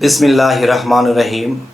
বিসমিল্লাহ রহমান রহিম।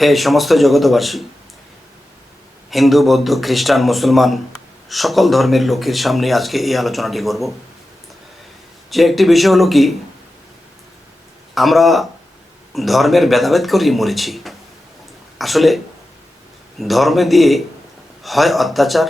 হে সমস্ত জগতবাসী হিন্দু, বৌদ্ধ, খ্রিস্টান, মুসলমান, সকল ধর্মের লোকের সামনে আজকে এই আলোচনাটি করব। যে একটি বিষয় হলো কি, আমরা ধর্মের ভেদাভেদ করেই মরেছি। আসলে ধর্মে দিয়ে হয় অত্যাচার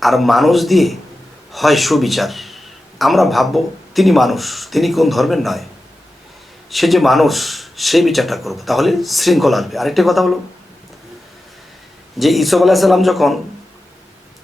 আর মানুষ দিয়ে হয় সুবিচার। আমরা ভাবব, তিনি মানুষ, তিনি কোন ধর্মের নয়। সে যে মানুষ সেই বিচারটা করব। তাহলে শৃঙ্খলা আসবে। আরেকটি কথা হলো যে ইসব আলাহিসাল্লাম যখন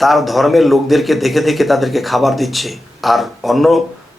তার ধর্মের লোকদেরকে দেখে দেখে তাদেরকে খাবার দিচ্ছে আর অন্য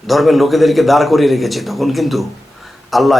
ধর্মের লোকেদেরকে দাঁড় করিয়ে রেখেছে, তখন কিন্তু আল্লাহ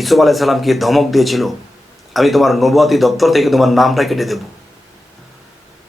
ইসুফ আলাইসাল্লামকে ধমক দিয়েছিল, আমি তোমার নবুয়াতি দপ্তর থেকে তোমার নামটা কেটে দেব।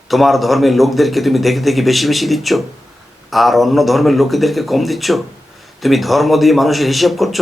তোমার ধর্মের লোকদেরকে তুমি দেখে দেখে বেশি বেশি দিচ্ছ আর অন্য ধর্মের লোকেদেরকে কম দিচ্ছ। তুমি ধর্ম দিয়ে মানুষের হিসেব করছ।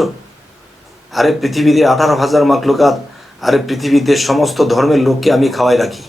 আরে পৃথিবীতে আঠারো হাজার মাকলুকাত আরে পৃথিবীতে সমস্ত ধর্মের লোককে আমি খাওয়াই রাখি।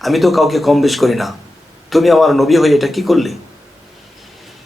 আমি তো কাউকে কম বেশ করি না। তুমি আমার নবী হয়ে এটা কি করলে?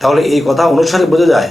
তাহলে এই কথা অনুসারে বোঝা যায়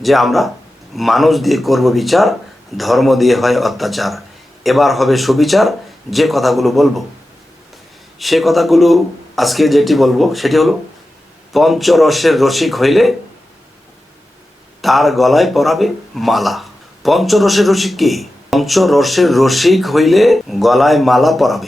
যে আমরা মানুষ দিয়ে করব বিচার, ধর্ম দিয়ে হয় অত্যাচার। এবার হবে সুবিচার, যে কথাগুলো বলব। সে কথাগুলো আজকে যেটি বলব, সেটি হলো পঞ্চরসের রসিক হইলে তার গলায় পরাবে মালা। পঞ্চরসের রসিক কি? পঞ্চরসের রসিক হইলে গলায় মালা পরাবে।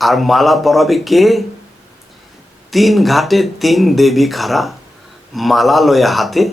আর মালা পরাবে কে? তিন ঘাটে তিন দেবী খাড়া মালা লয়ে হাতে।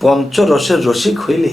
পঞ্চরসের রসিক হইলে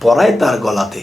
পরায় তার গলাতে।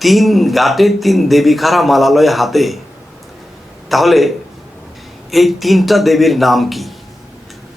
তিন ঘাটে তিন দেবী খাড়া মালা লয়ে হাতে। তাহলে এই তিনটা দেবীর নাম কি?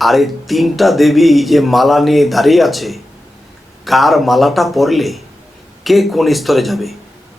আর এই তিনটা দেবী যে মালা নিয়ে দাঁড়িয়ে আছে, কার মালাটা পরলে কে কোন স্তরে যাবে,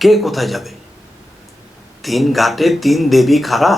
কে কোথায় যাবে? তিন ঘাটে তিন দেবী খাড়া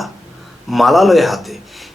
মালালয়ে হাতে,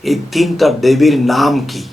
এই তিনটা দেবীর নাম কি?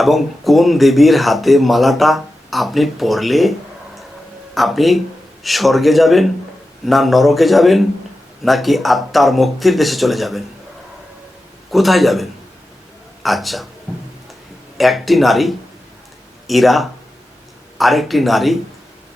এবং কোন দেবীর হাতে মালাটা আপনি পরলে আপনি স্বর্গে যাবেন, না নরকে যাবেন, নাকি আত্মার মুক্তির দেশে চলে যাবেন? কোথায় যাবেন? আচ্ছা একটি নারী ইরা, আরেকটি নারী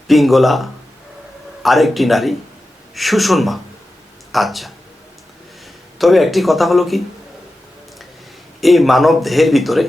পিঙ্গলা, আরেকটি নারী সুষমা আচ্ছা তবে একটি কথা হলো কি? এই মানব দেহের ভিতরে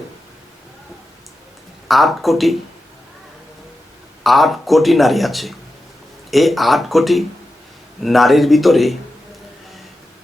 আট কোটি আট কোটি নারী আছে। এই আট কোটি নারীর ভিতরে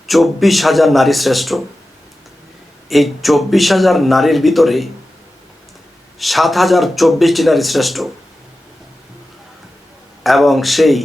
চব্বিশ হাজার নারী শ্রেষ্ঠ। এই চব্বিশ হাজার নারীর ভিতরে সাত হাজার চব্বিশটি নারী শ্রেষ্ঠ। এবং সেই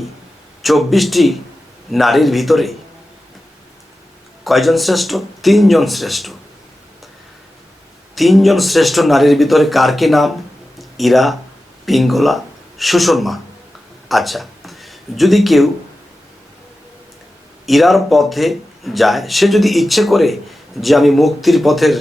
চব্বিশটি নারীর ভিতরে কয়জন শ্রেষ্ঠ? তিনজন শ্রেষ্ঠ। তিনজন শ্রেষ্ঠ নারীর ভিতরে কার কি নাম? ইরা, পিঙ্গলা সুষমা আচ্ছা যদি কেউ ইরার পথে যায়, সে যদি ইচ্ছে করে যে আমি মুক্তির পথের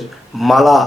মালা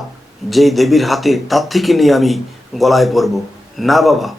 যেই দেবীর হাতে তার থেকে নিয়ে আমি গলায় পরব, না বাবা,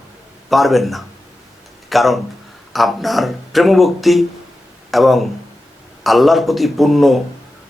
পারবেন না। কারণ আপনার প্রেমভক্তি এবং আল্লাহর প্রতি পূর্ণ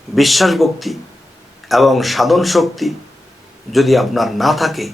বিশ্বাস ভক্তি এবং সাধন শক্তি যদি আপনার না থাকে,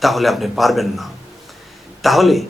তাহলে আপনি পারবেন না। তাহলে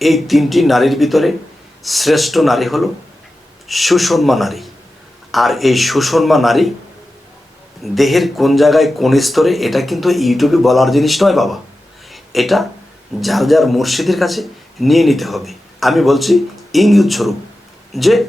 এই তিনটি নারীর ভিতরে শ্রেষ্ঠ নারী হল সুষমা নারী। আর এই সুষমা নারী দেহের কোন জায়গায় কোন স্তরে, এটা কিন্তু ইউটিউবে বলার জিনিস নয় বাবা। এটা যার যার মুর্শিদের কাছে নিয়ে নিতে হবে। আমি বলছি ইঙ্গিত স্বরূপ, যে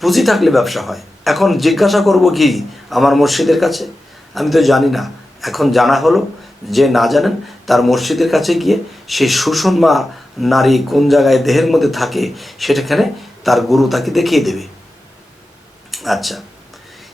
পুঁজি থাকলে ব্যবসা হয়। এখন জিজ্ঞাসা করব কি আমার মুর্শিদের কাছে? আমি তো জানি না। এখন জানা হলো যে না জানেন, তার মসজিদের কাছে গিয়ে সেই সুষমা নারী কোন জায়গায় দেহের মধ্যে থাকে, সেটাখানে তার গুরু তাকে দেখিয়ে দেবে। আচ্ছা।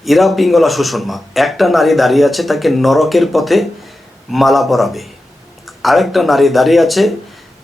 ইরা পিঙ্গলা সুষমা একটা নারী দাঁড়িয়ে আছে তাকে নরকের পথে মালা পরাবে। আরেকটা নারী দাঁড়িয়ে আছে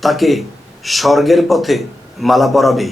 তাকে স্বর্গের পথে মালা পরাবে।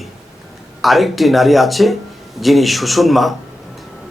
আরেকটি নারী আছে যিনি সুষমা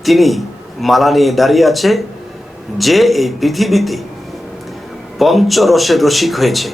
তিনি মালা নিয়ে দাঁড়িয়ে আছে যে এই পৃথিবীতে পঞ্চরসের রসিক হয়েছে।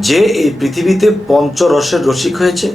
যে এই পৃথিবীতে পঞ্চরসের রসিক হয়েছে,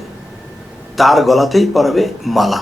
তার গলাতেই পরাবে মালা।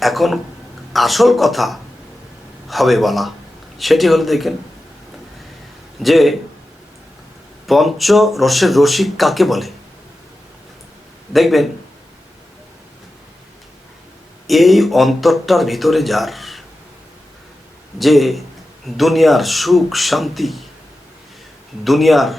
এখন আসল কথা হবে বলা। সেটি হলো দেখেন যে পঞ্চ রসের রসিক কাকে বলে? দেখবেন এই অন্তরটার ভিতরে যার যে দুনিয়ার সুখ, শান্তি, দুনিয়ার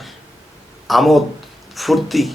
আমোদ, ফুর্তি,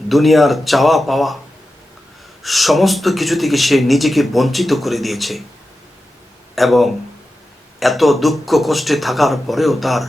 দুনিয়ার চাওয়া পাওয়া সমস্ত কিছু থেকে সে নিজেকে বঞ্চিত করে দিয়েছে এবং এত দুঃখ কষ্টে থাকার পরেও তার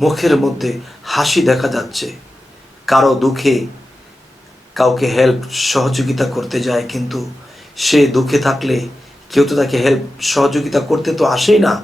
মুখের মধ্যে হাসি দেখা যাচ্ছে। কারও দুঃখে কাউকে হেল্প সহযোগিতা করতে যায়, কিন্তু সে দুঃখে থাকলে কেউ তো তাকে হেল্প সহযোগিতা করতে তো আসেই না,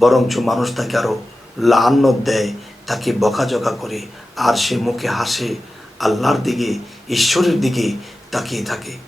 বরঞ্চ মানুষ তাকে আরও লান্ন দেয়, তাকে বকাঝকা করে, আর সে মুখে হাসে, আল্লাহর দিকে, ঈশ্বরের দিকে তাকিয়ে থাকে।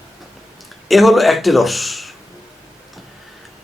এ হলো একটি রস।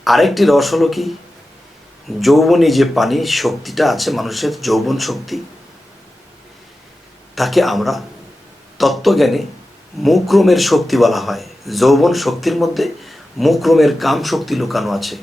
আরেকটি রস হলো কি? যৌবনী যে পানি, শক্তিটা আছে মানুষের যৌবন শক্তি, তাকে আমরা তত্ত্বজ্ঞানে মুক্রমের শক্তি বলা হয়। যৌবন শক্তির মধ্যে মুক্রমের কাম শক্তি লুকানো আছে।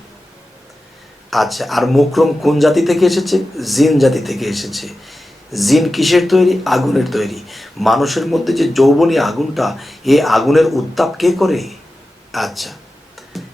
আচ্ছা আর মুক্রম কোন জাতি থেকে এসেছে? জিন জাতি থেকে এসেছে। জিন কিসের তৈরি? আগুনের তৈরি। মানুষের মধ্যে যে যৌবনী আগুনটা এই আগুনের উত্তাপ কে করে? আচ্ছা।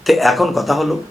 তো এখন কথা হলো,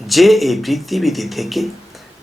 যে এই পৃথিবীতে থেকে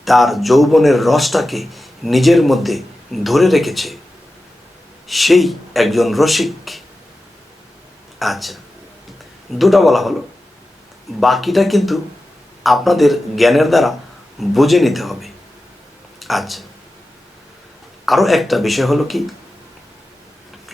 তার যৌবনের রসটাকে নিজের মধ্যে ধরে রেখেছে, সেই একজন রসিক। আচ্ছা দুটা বলা হলো। বাকিটা কিন্তু আপনাদের জ্ঞানের দ্বারা বুঝে নিতে হবে। আচ্ছা আরও একটা বিষয় হলো কি,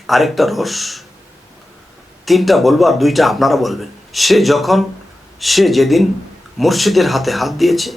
আরেকটা রস, তিনটা বলব আর দুইটা আপনারা বলবেন। সে যখন, সে যেদিন মুর্শিদের হাতে হাত দিয়েছে,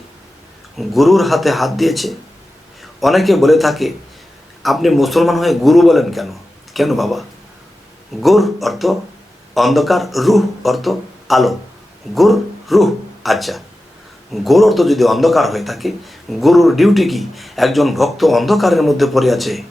গুরুর হাতে হাত দিয়েছে, অনেকে বলে থাকে, আপনি মুসলমান হয়ে গুরু বলেন কেন? কেন বাবা? গুর অর্থ অন্ধকার, রুহ অর্থ আলো। গুর, রুহ আচ্ছা। গুর অর্থ যদি অন্ধকার হয়ে থাকে, গুরুর ডিউটি কি? একজন ভক্ত অন্ধকারের মধ্যে পড়ে আছে,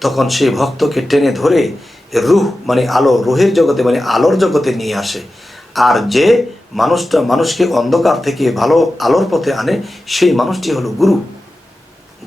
তখন সেই ভক্তকে টেনে ধরে রুহ মানে আলো, রুহের জগতে মানে আলোর জগতে নিয়ে আসে। আর যে মানুষটা মানুষকে অন্ধকার থেকে ভালো আলোর পথে আনে, সেই মানুষটি হলো গুরু।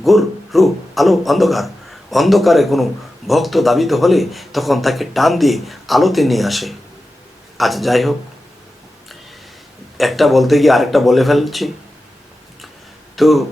গুর রু আলো, অন্ধকার। অন্ধকারে কোনো ভক্ত দাবিত হলে তখন তাকে টান দিয়ে আলোতে নিয়ে আসে। আচ্ছা যাই হোক। একটা বলতে গিয়ে আরেকটা বলে ফেলছি। তো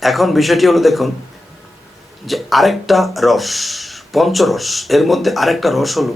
এখন বিষয়টি হলো দেখুন যে আরেকটা রস, পঞ্চরস, এর মধ্যে আরেকটা রস হলো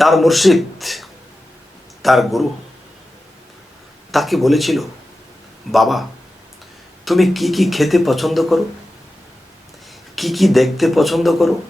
তার মুর্শিদ, তার গুরু। তাকে বলেছিল, বাবা, তুমি কি কি খেতে পছন্দ করো? কি কি দেখতে পছন্দ করো?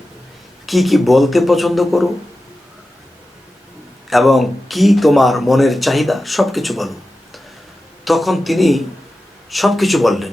কি কি বলতে পছন্দ করো? এবং কি তোমার মনের চাহিদা? সব কিছু বলো। তখন তিনি সব কিছু বললেন।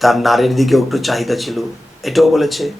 তার নারীর দিকেও একটু চাহিদা ছিল, এটাও বলেছে।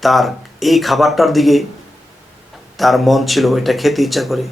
তার এই খাবারটার দিকে তার মন ছিল এটা খেতে ইচ্ছা করে,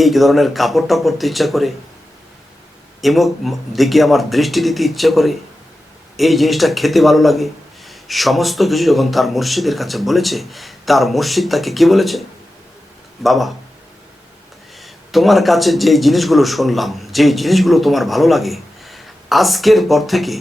এই ধরনের কাপড়টা পরতে ইচ্ছা করে এমুক দিকে আমার দৃষ্টি দিতে ইচ্ছা করে, এই জিনিসটা খেতে ভালো লাগে। সমস্ত কিছু যখন তার মুর্শিদের কাছে বলেছে, তার মুর্শিদ তাকে কি বলেছে? বাবা, তোমার কাছে যে জিনিসগুলো শুনলাম, যে জিনিসগুলো তোমার ভালো লাগে, আজকের পর থেকে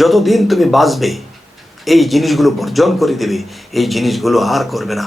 যতদিন তুমি বাঁচবে, এই জিনিসগুলো বর্জন করে দেবে, এই জিনিসগুলো আর করবে না।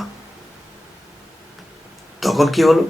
তখন কি হলো?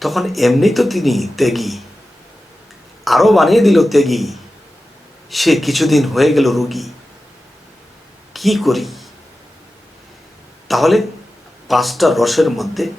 তখন এমনি তো তিনি ত্যাগী। আরও বানিয়ে দিল ত্যাগী। সে কিছুদিন হয়ে গেল রুগী। কি করি? তাহলে পাঁচটা রসের মধ্যে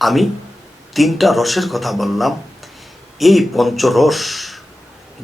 আমি তিনটা রসের কথা বললাম। এই পঞ্চরস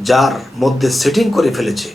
যার মধ্যে সেটিং করে ফেলেছে।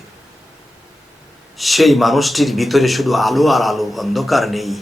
সেই মানুষটির ভিতরে শুধু আলো আর আলো অন্ধকার নেই।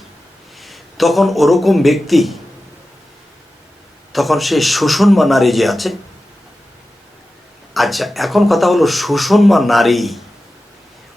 তখন ওরকম ব্যক্তি তখন সেই শোষণমা নারী যে আছে। আচ্ছা এখন কথা হলো শোষণমা নারী।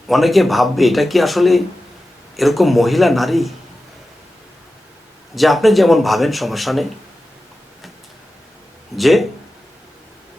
অনেকে ভাববে, এটা কি আসলে এরকম মহিলা নারী? যে আপনি যেমন ভাবেন, সমস্যা নেই। যে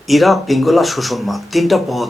ইরা, পিঙ্গলা, শোষণমা, তিনটা পথ।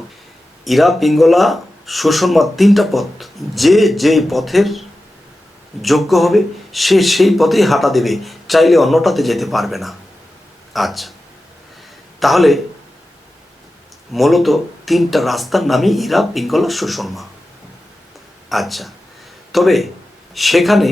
ইরা, পিঙ্গলা, শোষণমা, তিনটা পথ। যে যে পথের যোগ্য হবে, সে সেই পথেই হাঁটা দেবে, চাইলে অন্যটাতে যেতে পারবে না। আচ্ছা তাহলে মূলত তিনটা রাস্তার নামই ইরা, পিঙ্গলা সুষমা আচ্ছা তবে সেখানে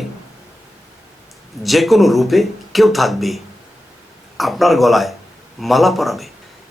যে কোনো রূপে কেউ থাকবে, আপনার গলায় মালা পরাবে।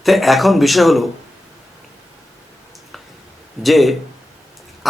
তো এখন বিষয় হলো যে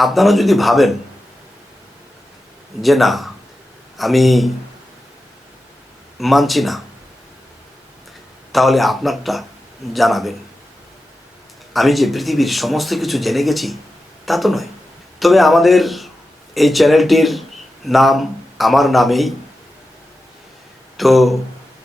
আপনারা যদি ভাবেন যে না, আমি মানছি না, তাহলে আপনারটা জানাবেন। আমি যে পৃথিবীর সমস্ত কিছু জেনে গেছি, তা তো নয়। তবে আমাদের এই চ্যানেলটির নাম আমার নামেই। তো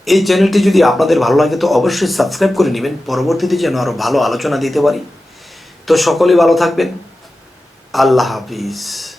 এই চ্যানেলটি যদি আপনাদের ভালো লাগে, তো অবশ্যই সাবস্ক্রাইব করে নেবেন। পরবর্তীতে যেন আরও ভালো আলোচনা দিতে পারি। তো সকলেই ভালো থাকবেন। আল্লাহ হাফিজ।